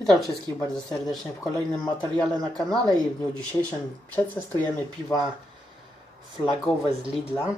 Witam wszystkich bardzo serdecznie w kolejnym materiale na kanale i w dniu dzisiejszym przetestujemy piwa flagowe z Lidla,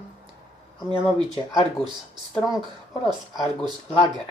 a mianowicie Argus Strong oraz Argus Lager.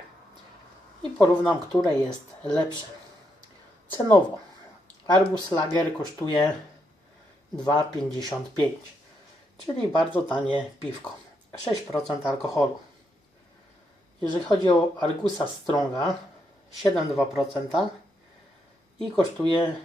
I porównam, które jest lepsze. Cenowo Argus Lager kosztuje 2,55, czyli bardzo tanie piwko. 6% alkoholu. Jeżeli chodzi o Argusa Stronga, 7,2% i kosztuje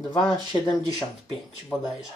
2,75 bodajże.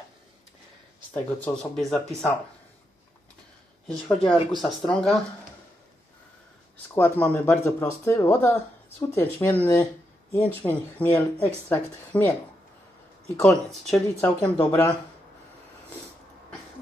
Z tego co sobie zapisałem. Jeżeli chodzi o Argusa Stronga, skład mamy bardzo prosty. Woda, sód jęczmienny, jęczmień, chmiel, ekstrakt chmielu. I koniec, czyli całkiem dobra,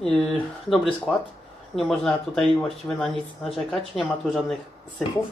yy, dobry skład. Nie można tutaj właściwie na nic narzekać, nie ma tu żadnych syfów.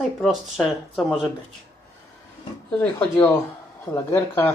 Najprostsze co może być. Jeżeli chodzi o lagerka,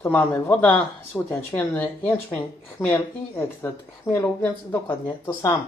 to mamy woda, słód jęczmienny, jęczmień, chmiel i ekstrakt chmielu, więc dokładnie to samo.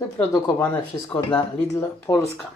Wyprodukowane wszystko dla Lidl Polska.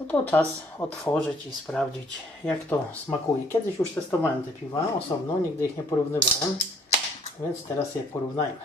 No to czas otworzyć i sprawdzić, jak to smakuje. Kiedyś już testowałem te piwa osobno, nigdy ich nie porównywałem, więc teraz je porównajmy.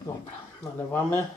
Dobra, nalewamy.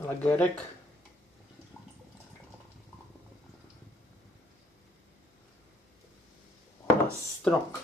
Lagerek. Oraz strąg.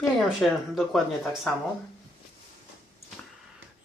Pienią się dokładnie tak samo.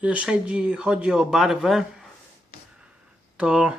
Jeżeli chodzi o barwę, to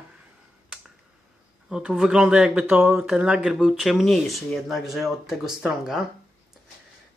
no tu wygląda jakby to ten lager był ciemniejszy jednakże od tego strąga.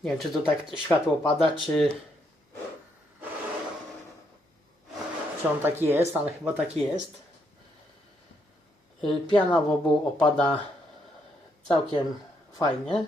Nie wiem czy to tak światło pada, czy czy on taki jest, ale chyba taki jest. Piana w obu opada całkiem fajnie.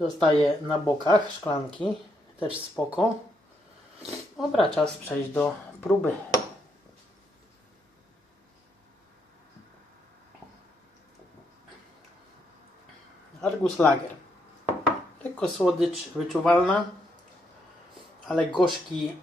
Zostaje na bokach szklanki, też spoko. Dobra, czas przejść do próby. Argus Lager. Lekko słodycz wyczuwalna, ale gorzki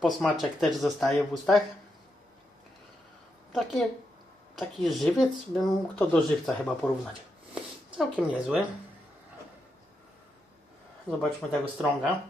posmaczek też zostaje w ustach. Takie, taki żywiec bym mógł to do żywca chyba porównać. Całkiem niezły. Zobaczmy tego strąga.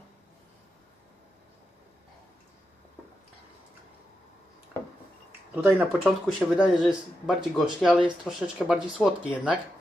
Tutaj na początku się wydaje, że jest bardziej gorzki, ale jest troszeczkę bardziej słodki jednak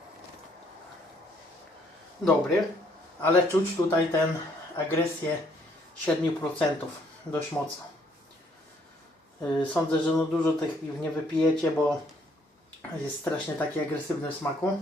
dobry, ale czuć tutaj ten agresję 7% dość mocno. Yy, Sądzę, że no dużo tych piw nie wypijecie, bo jest strasznie taki agresywny w smaku.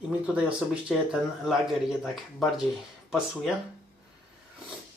I mi tutaj osobiście ten lager jednak bardziej pasuje.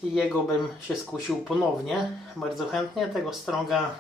I jego bym się skusił ponownie, bardzo chętnie. Tego strąga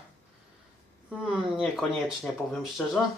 mm, niekoniecznie, powiem szczerze.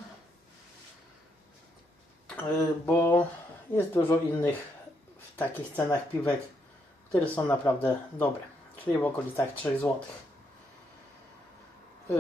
Yy, Bo jest dużo innych w takich cenach piwek, które są naprawdę dobre, czyli w okolicach 3 zł. Yy,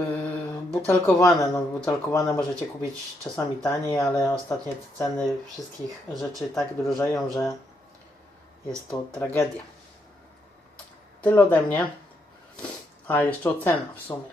butelkowane, no butelkowane możecie kupić czasami taniej, ale ostatnie te ceny wszystkich rzeczy tak drożeją, że jest to tragedia. Tyle ode mnie. A jeszcze ocena w sumie.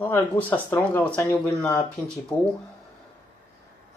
No, Argusa Stronga oceniłbym na 5,5.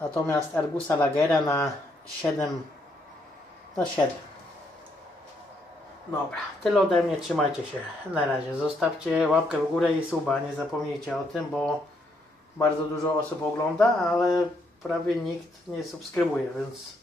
Natomiast Argusa Lagera na 7 na 7. Dobra, tyle ode mnie, trzymajcie się. Na razie. Zostawcie łapkę w górę i suba, nie zapomnijcie o tym, bo bardzo dużo osób ogląda, ale prawie nikt nie subskrybuje, więc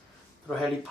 trochę lipa.